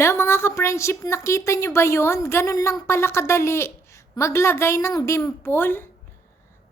ka-friendship, nakita nyo ba yon? Ganun lang pala kadali. Maglagay ng dimple.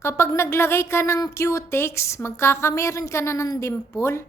Kapag naglagay ka ng cutics, magkakameron ka na ng dimple.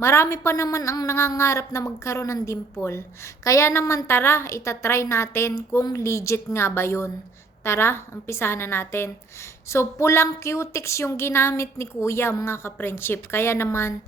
Marami pa naman ang nangangarap na magkaroon ng dimple. Kaya naman tara, itatry natin kung legit nga ba yun. Tara, umpisahan na natin. So, pulang cutics yung ginamit ni kuya, mga ka-friendship. Kaya naman,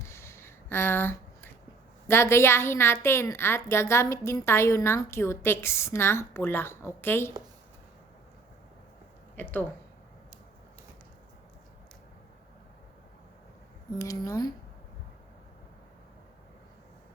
ah, gagayahin natin at gagamit din tayo ng cutex na pula. Okay? Ito. Yan no?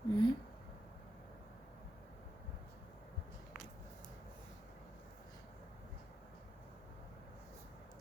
Hmm?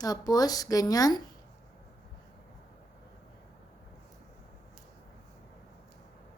Tapos, ganyan.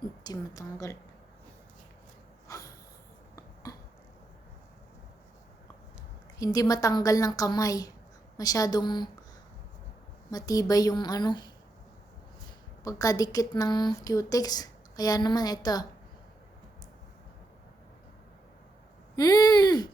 Hindi matanggal. Hindi matanggal ng kamay. Masyadong matibay yung ano. Pagkadikit ng cutex. Kaya naman ito. Hmm!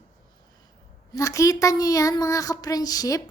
Nakita niyo yan mga ka-friendship?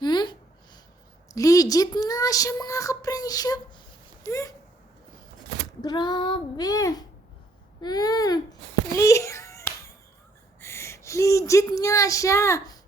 Hmm? Legit nga siya mga ka-friendship. Grabe. Hmm. Le- Legit nga siya.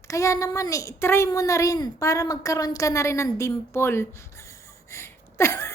Kaya naman, eh, try mo na rin para magkaroon ka na rin ng dimple.